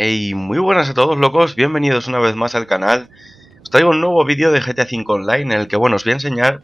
Hey, muy buenas a todos locos, bienvenidos una vez más al canal. Os traigo un nuevo vídeo de GTA V Online en el que, bueno, os voy a enseñar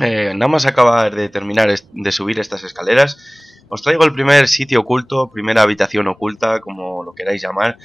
eh, Nada más acabar de terminar de subir estas escaleras Os traigo el primer sitio oculto, primera habitación oculta, como lo queráis llamar.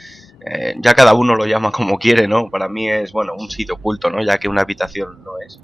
Eh, Ya cada uno lo llama como quiere, ¿no? Para mí es, bueno, un sitio oculto, ¿no? Ya que una habitación no es.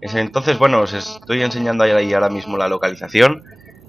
Entonces, bueno, os estoy enseñando ahí ahora mismo la localización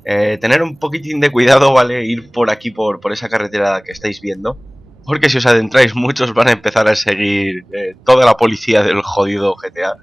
eh, tener un poquitín de cuidado, ¿vale? Ir por aquí, por, por esa carretera que estáis viendo. Porque si os adentráis, muchos van a empezar a seguir eh, toda la policía del jodido GTA.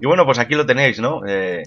Y bueno, pues aquí lo tenéis, ¿no? Eh,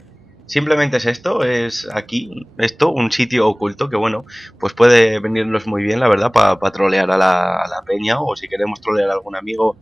simplemente es esto, es aquí, esto, un sitio oculto que bueno, pues puede venirnos muy bien, la verdad, para trolear a la, a la, peña o si queremos trolear a algún amigo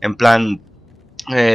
en plan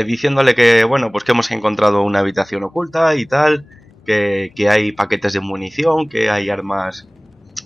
diciéndole que, bueno, pues que hemos encontrado una habitación oculta y tal, que, hay paquetes de munición, que hay armas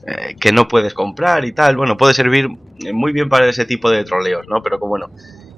eh, que no puedes comprar y tal. Bueno, puede servir muy bien para ese tipo de troleos, ¿no? Pero como, bueno,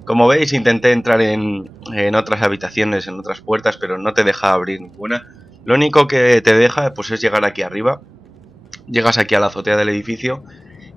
como veis, intenté entrar en, en otras habitaciones, en otras puertas, pero no te deja abrir ninguna. Lo único que te deja pues es llegar aquí arriba. Llegas aquí a la azotea del edificio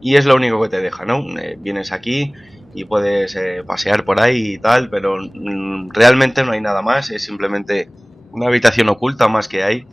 y es lo único que te deja, ¿no? Eh, vienes aquí y puedes eh, pasear por ahí y tal, pero mm, realmente no hay nada más, es simplemente una habitación oculta más que hay.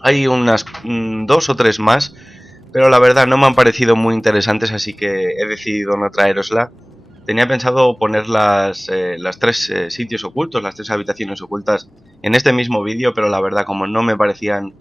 Hay unas mm, dos o tres más, pero la verdad no me han parecido muy interesantes, así que he decidido no traerosla. Tenía pensado poner las, eh, las tres eh, sitios ocultos, las tres habitaciones ocultas en este mismo vídeo, pero la verdad como no me parecían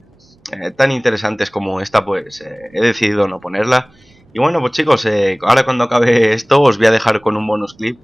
eh, tan interesantes como esta, pues he decidido no ponerla. Y bueno, pues chicos, ahora cuando acabe esto os voy a dejar con un bonus clip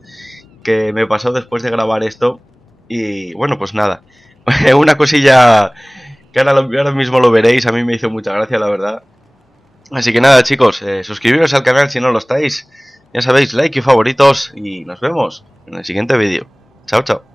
que me pasó después de grabar esto. Y bueno, pues nada, una cosilla que ahora, mismo lo veréis, a mí me hizo mucha gracia, la verdad. Así que nada, chicos, eh, suscribiros al canal si no lo estáis. Ya sabéis, like y favoritos y nos vemos en el siguiente vídeo. Chao, chao.